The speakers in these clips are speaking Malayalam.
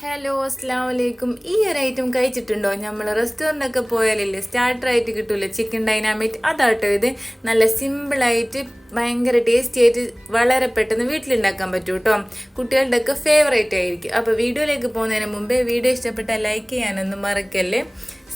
ഹലോ അസ്സാം വലൈക്കും ഈ ഒരു ഐറ്റം കഴിച്ചിട്ടുണ്ടോ? നമ്മൾ റെസ്റ്റോറന്റൊക്കെ പോയാലില്ലേ സ്റ്റാർട്ടർ ആയിട്ട് കിട്ടൂലേ? ചിക്കൻ ഡൈനാമിറ്റ് അതാട്ടോ ഇത്. നല്ല സിമ്പിളായിട്ട് ഭയങ്കര ടേസ്റ്റി ആയിട്ട് വളരെ പെട്ടെന്ന് വീട്ടിലുണ്ടാക്കാൻ പറ്റും കേട്ടോ കുട്ടികളുടെ ഒക്കെ ഫേവറേറ്റ് ആയിരിക്കും. അപ്പോൾ വീഡിയോയിലേക്ക് പോകുന്നതിന് മുമ്പേ വീഡിയോ ഇഷ്ടപ്പെട്ടാൽ ലൈക്ക് ചെയ്യാനൊന്നും മറക്കല്ലേ?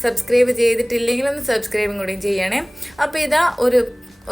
സബ്സ്ക്രൈബ് ചെയ്തിട്ടില്ലെങ്കിൽ ഒന്ന് സബ്സ്ക്രൈബും കൂടി ചെയ്യണേ. അപ്പോൾ ഇതാ ഒരു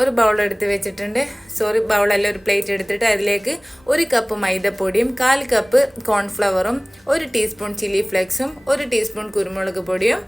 ഒരു ബൗൾ എടുത്ത് വെച്ചിട്ടുണ്ട്. സോറി ബൗളല്ല ഒരു പ്ലേറ്റ് എടുത്തിട്ട് അതിലേക്ക് ഒരു കപ്പ് മൈദപ്പൊടിയും കാൽ കപ്പ് കോൺഫ്ലവറും ഒരു ടീസ്പൂൺ ചില്ലി ഫ്ലേക്സും ഒരു ടീസ്പൂൺ കുരുമുളക് പൊടിയും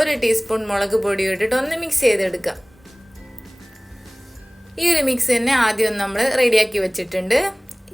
ഒരു ടീസ്പൂൺ മുളക് പൊടിയും ഇട്ടിട്ട് ഒന്ന് മിക്സ് ചെയ്തെടുക്കാം ഈ ഒരു മിക്സ് തന്നെ ആദ്യം നമ്മൾ റെഡിയാക്കി വെച്ചിട്ടുണ്ട്.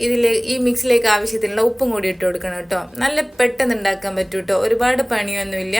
ഇതിലെ ഈ മിക്സിലേക്ക് ആവശ്യത്തിനുള്ള ഉപ്പും കൂടി ഇട്ട് കൊടുക്കണം കേട്ടോ. നല്ല പെട്ടെന്ന് ഉണ്ടാക്കാൻ പറ്റും കേട്ടോ. ഒരുപാട് പണിയൊന്നുമില്ല.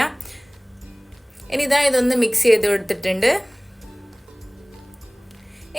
ഇനി ഇതാ ഇതൊന്ന് മിക്സ് ചെയ്ത് കൊടുത്തിട്ടുണ്ട്.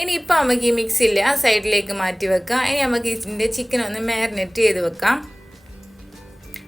ഇനി ഇപ്പം നമുക്ക് ഈ മിക്സ് ആ സൈഡിലേക്ക് മാറ്റി വെക്കാം. ഇനി നമുക്ക് ഇതിന്റെ ചിക്കൻ ഒന്ന് മാരിനേറ്റ് ചെയ്ത് വെക്കാം.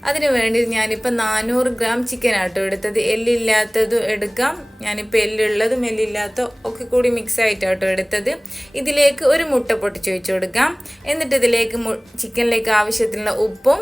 അതിന് വേണ്ടി ഞാനിപ്പോൾ നാനൂറ് ഗ്രാം ചിക്കൻ ആട്ടോ എടുത്തത്. എല്ലില്ലാത്തതും എടുക്കാം. ഞാനിപ്പോൾ എല്ലുള്ളതും എല്ലില്ലാത്ത ഒക്കെ കൂടി മിക്സ് ആയിട്ടാട്ടോ എടുത്തത്. ഇതിലേക്ക് ഒരു മുട്ട പൊട്ടിച്ച് വെച്ച് കൊടുക്കാം. എന്നിട്ട് ഇതിലേക്ക് ചിക്കനിലേക്ക് ആവശ്യത്തിനുള്ള ഉപ്പും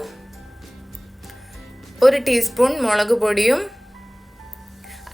ഒരു ടീസ്പൂൺ മുളക് പൊടിയും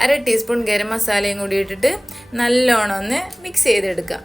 അര ടീസ്പൂൺ ഗരം മസാലയും കൂടി ഇട്ടിട്ട് നല്ലോണം ഒന്ന് മിക്സ് ചെയ്തെടുക്കുക.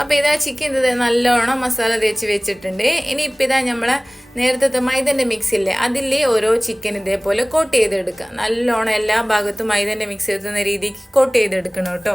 അപ്പോൾ ഇതാ ചിക്കൻ ഇത് നല്ലോണം മസാല തേച്ച് വെച്ചിട്ടുണ്ട്. ഇനി ഇപ്പം ഇതാ നമ്മളെ നേരത്തെ മൈദന്റെ മിക്സ് ഇല്ലേ അതിൽ ഓരോ ചിക്കൻ ഇതേപോലെ കോട്ട് ചെയ്തെടുക്കുക. നല്ലോണം എല്ലാ ഭാഗത്തും മൈദന്റെ മിക്സ് എത്തുന്ന രീതിക്ക് കോട്ട് ചെയ്തെടുക്കണം കേട്ടോ.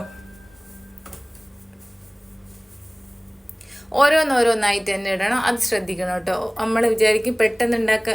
ഓരോന്നോരോന്നായിട്ട് തന്നെ ഇടണം. അത് ശ്രദ്ധിക്കണം കേട്ടോ. നമ്മൾ വിചാരിക്കും പെട്ടെന്ന് ഉണ്ടാക്ക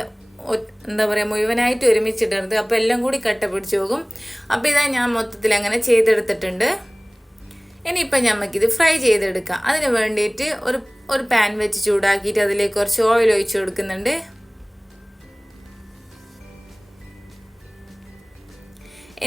എന്താ പറയുക മുഴുവനായിട്ട് ഒരുമിച്ചിടരുത്. അപ്പോൾ എല്ലാം കൂടി കട്ട പിടിച്ച് പോകും. അപ്പോൾ ഇതാ ഞാൻ മൊത്തത്തിൽ അങ്ങനെ ചെയ്തെടുത്തിട്ടുണ്ട്. ഇനിയിപ്പം നമുക്കിത് ഫ്രൈ ചെയ്തെടുക്കാം. അതിന് വേണ്ടിയിട്ട് ഒരു ഒരു പാൻ വെച്ച് ചൂടാക്കിയിട്ട് അതിലേക്ക് കുറച്ച് ഓയിൽ ഒഴിച്ച് കൊടുക്കുന്നുണ്ട്.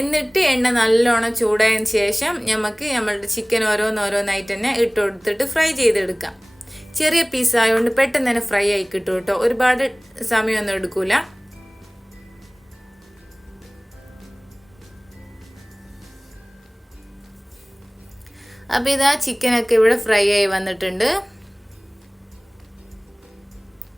എന്നിട്ട് എണ്ണ നല്ലോണം ചൂടായതിന് ശേഷം നമുക്ക് നമ്മളുടെ ചിക്കൻ ഓരോന്നോരോന്നായിട്ട് തന്നെ ഇട്ട് കൊടുത്തിട്ട് ഫ്രൈ ചെയ്തെടുക്കാം. ചെറിയ പീസ് ആയതുകൊണ്ട് പെട്ടെന്ന് തന്നെ ഫ്രൈ ആയി കിട്ടും കേട്ടോ. ഒരുപാട് സമയമൊന്നും എടുക്കൂല. അപ്പോൾ ഇതാ ചിക്കനൊക്കെ ഇവിടെ ഫ്രൈ ആയി വന്നിട്ടുണ്ട്.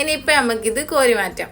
ഇനിയിപ്പോൾ നമുക്കിത് കോരി മാറ്റാം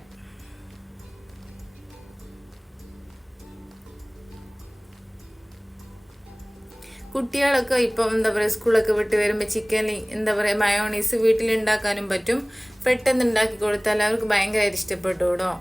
കുട്ടികളൊക്കെ ഇപ്പം എന്താ പറയുക സ്കൂളൊക്കെ വിട്ട് വരുമ്പോൾ ചിക്കൻ എന്താ പറയുക മയോണീസ് വീട്ടിലുണ്ടാക്കാനും പറ്റും. പെട്ടെന്ന് ഉണ്ടാക്കി കൊടുത്താൽ അവർക്ക് ഭയങ്കരമായിട്ട് ഇഷ്ടപ്പെട്ടു കേട്ടോ.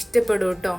ഇഷ്ടപ്പെടും കേട്ടോ.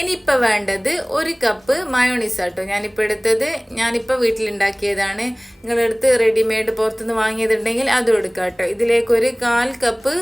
ഇനിയിപ്പോൾ വേണ്ടത് ഒരു കപ്പ് മയോണീസ് ആട്ടോ. ഞാനിപ്പോൾ എടുത്തത് ഞാനിപ്പോൾ വീട്ടിലുണ്ടാക്കിയതാണ്. നിങ്ങളെടുത്ത് റെഡിമെയ്ഡ് പുറത്തുനിന്ന് വാങ്ങിയതുണ്ടെങ്കിൽ അതും എടുക്കാം കേട്ടോ. ഇതിലേക്ക് ഒരു കാൽ കപ്പ്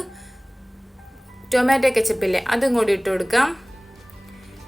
ടൊമാറ്റോ കെച്ചപ്പില്ലേ അതും കൂടി ഇട്ട് കൊടുക്കാം.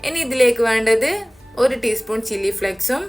ഇനി ഇതിലേക്ക് വേണ്ടത് ഒരു ടീസ്പൂൺ ചില്ലി ഫ്ലെക്സും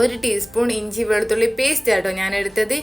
ഒരു ടീസ്പൂൺ ഇഞ്ചി വെളുത്തുള്ളി പേസ്റ്റ് ആട്ടോ ഞാൻ എടുത്തത്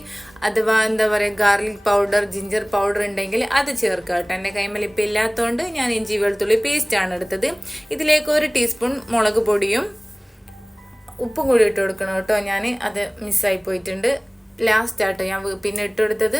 അഥവാ എന്താ പറയുക ഗാർലിക് പൗഡർ ജിഞ്ചർ പൗഡർ ഉണ്ടെങ്കിൽ അത് ചേർക്കുക കേട്ടോ. എന്റെ കൈമൽ ഇപ്പം ഇല്ലാത്തതുകൊണ്ട് ഞാൻ ഇഞ്ചി വെളുത്തുള്ളി പേസ്റ്റ് ആണ് എടുത്തത്. ഇതിലേക്ക് ഒരു ടീസ്പൂൺ മുളക് പൊടിയും ഉപ്പും കൂടി ഇട്ട് കൊടുക്കണം കേട്ടോ. ഞാൻ അത് മിസ്സായി പോയിട്ടുണ്ട്. ലാസ്റ്റ് ആട്ടോ ഞാൻ പിന്നെ ഇട്ട് കൊടുത്തത്.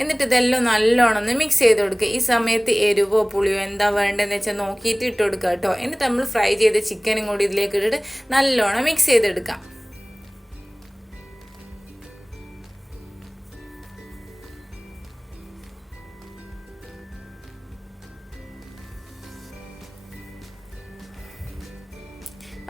എന്നിട്ട് ഇതെല്ലാം നല്ലോണം ഒന്ന് മിക്സ് ചെയ്ത് കൊടുക്കുക ഈ സമയത്ത് എരിവോ പുളിയോ എന്താ വേണ്ടതെന്ന് വെച്ചാൽ നോക്കിയിട്ട് ഇട്ട് കൊടുക്കുക കേട്ടോ. എന്നിട്ട് നമ്മൾ ഫ്രൈ ചെയ്ത ചിക്കനും കൂടി ഇതിലേക്ക് ഇട്ടിട്ട് നല്ലോണം മിക്സ് ചെയ്തെടുക്കാം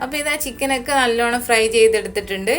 അപ്പോൾ ഇതാ ചിക്കനൊക്കെ നല്ലോണം ഫ്രൈ ചെയ്തെടുത്തിട്ടുണ്ട്.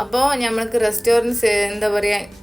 അപ്പോൾ നമ്മൾക്ക് റെസ്റ്റോറന്റ് എന്താ പറയുക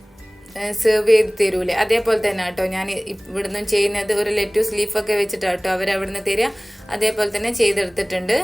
സെർവ് ചെയ്ത് തരൂലേ. അതേപോലെ തന്നെ കേട്ടോ ഞാൻ ഇവിടുന്ന് ചെയ്യുന്നത് ഒരു ലെറ്റൂസ് ലീഫൊക്കെ വെച്ചിട്ടാണ് കേട്ടോ അവർ അവിടുന്ന് തരിക. അതേപോലെ തന്നെ ചെയ്തെടുത്തിട്ടുണ്ട്.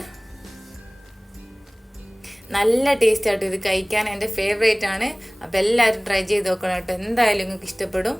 നല്ല ടേസ്റ്റ് ആട്ടോ ഇത് കഴിക്കാൻ എന്റെ ഫേവറേറ്റ് ആണ്. അപ്പോൾ എല്ലാവരും ട്രൈ ചെയ്ത് നോക്കണം കേട്ടോ. എന്തായാലും നിങ്ങൾക്ക് ഇഷ്ടപ്പെടും.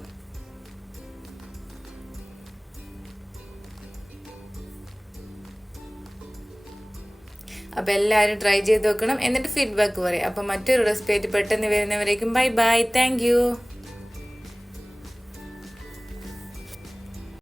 അപ്പോൾ എല്ലാവരും ട്രൈ ചെയ്ത് നോക്കണം. എന്നിട്ട് ഫീഡ്ബാക്ക് പറയാം. അപ്പോൾ മറ്റൊരു റെസിപ്പി ആയിട്ട് പെട്ടെന്ന് വരുന്നവരേക്കും ബൈ ബൈ താങ്ക്